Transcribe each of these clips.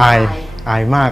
อายอายมาก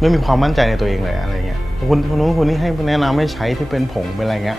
ไม่มีความมั่นใจในตัวเองเลยอะไรเงี้ยคุณคนนู้นคนนี้ให้แนะนำให้ใช้ที่เป็นผงเป็นอะไรเงี้ย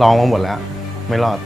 ลองมาหมดแล้ว ไม่รอด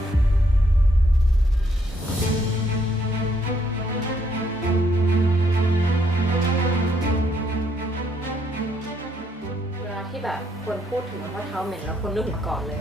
เวลาที่แบบคนพูดถึงว่าเท้าเหม็นแล้วคนนึกถึงก่อนเลย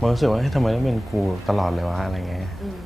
มันรู้สึกว่าเฮ้ยทำไมต้องเป็นกูตลอดเลยวะอะไรเงี้ยอืม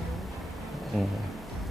อืม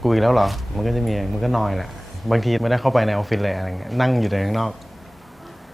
กูอีกแล้วเหรอ มันก็จะมีมันก็นอยแหละ บางทีไม่ได้เข้าไปในออฟฟิศเลยอะไรเงี้ย นั่งอยู่แต่ข้างนอก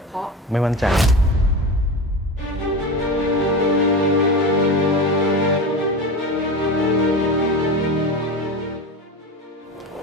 เพราะไม่มั่นใจ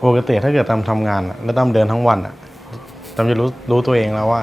ปกติถ้าเกิดตามทำงานอะแล้วตามเดินทั้งวันอะตามจะรู้รู้ตัวเองแล้วว่า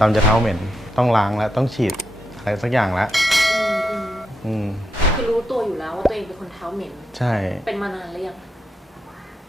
ตามจะเท้าเหม็น ต้องล้างแล้วต้องฉีดอะไรสักอย่างแล้วอืมอืมอืม คือรู้ตัวอยู่แล้วว่าตัวเองเป็นคนเท้าเหม็น ใช่ เป็นมานานหรือยัง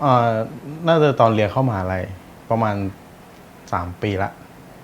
เอ่อน่าจะตอนเรียนเข้ามหาลัยประมาณสามปีละ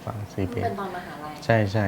สามสี่ปี เป็นตอนมหาลัย ใช่ใช่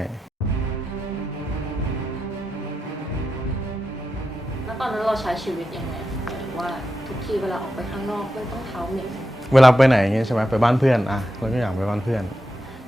แล้วตอนนั้นเราใช้ชีวิตยังไงหมายถึงว่าทุกทีเวลาออกไปข้างนอกมันต้องเท้าเหม็นเวลาไปไหนอย่างเงี้ยใช่ไหมไปบ้านเพื่อนอะเราก็อยากไปบ้านเพื่อน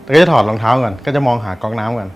แต่ก็จะถอดรองเท้าก่อนก็จะมองหาก๊อกน้ำก่อน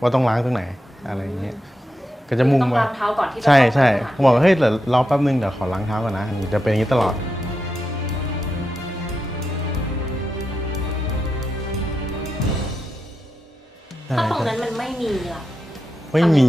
ว่าต้องล้างตรงไหนอะไรอย่างเงี้ยก็จะมุ่งต้องมาล้างเท้าก่อนที่จะใช่เข้าไปใช่หาเขาบอกว่าเฮ้ยเดี๋ยวรอแป๊บนึงเดี๋ยวขอล้างเท้าก่อนนะจะเป็นอย่างนี้ตลอด ถ้าตรงนั้นมันไม่มีล่ะ ไม่มี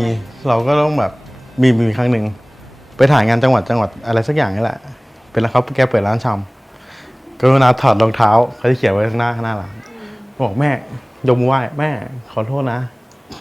เราก็ต้องแบบมีมีครั้งหนึ่งไปถ่ายงานจังหวัดจังหวัดอะไรสักอย่างนี่แหละ เป็นแล้วเขาแกเปิดร้านชำกรุณาถอดรองเท้าเขาจะเขียนไว้ข้างหน้าข้างหน้าร้านบอกแม่ยกมือไหว้แม่ ขอโทษนะ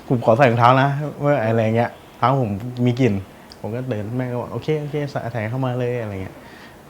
ผมขอใส่รองเท้านะว่าอะไรเงี้ยเท้าผมมีกลิ่น ผมก็เดินแม่ก็บอกโอเคโอเคใส่ใส่เข้ามาเลยอะไรเงี้ย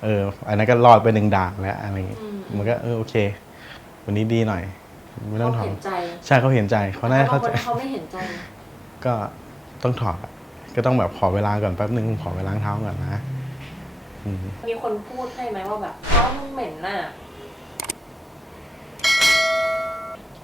เอออันนั้นก็รอดไปหนึ่งด่านแล้วอะไรเงี้ยมันก็เออโอเค วันนี้ดีหน่อย ไม่ต้องถเขาอดเห็นใจใช่เขาเห็นใจเขาน่าจะบางเข้าคใจนเขาไม่เห็นใจ ก็ต้องถอดอะก็ต้องแบบขอเวลาก่อนแป๊บนึงขอไปล้างเท้าก่อนนะอืมมีคนพูดให้ไหมว่าแบบเท้ามึงเหม็นน่ะ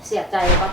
เสียใจปะ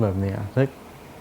แบบเนี้ยถ้า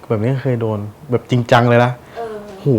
แบบนี้เคยโดน แบบจริงจังเลยนะเออหู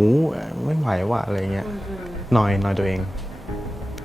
ไม่ไหวว่ะอะไรเงี้ยอืมอืมนอยนอยตัวเอง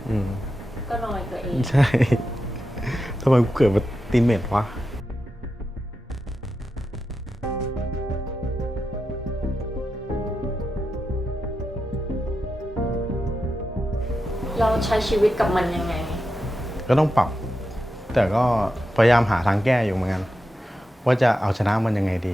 อืม ก็นอยตัวเอง ใช่ ทำไมกูเกิดมาตีนเม็ดวะ เราใช้ชีวิตกับมันยังไง ก็ต้องปรับ แต่ก็พยายามหาทางแก้อยู่เหมือนกัน ว่าจะเอาชนะมันยังไงดี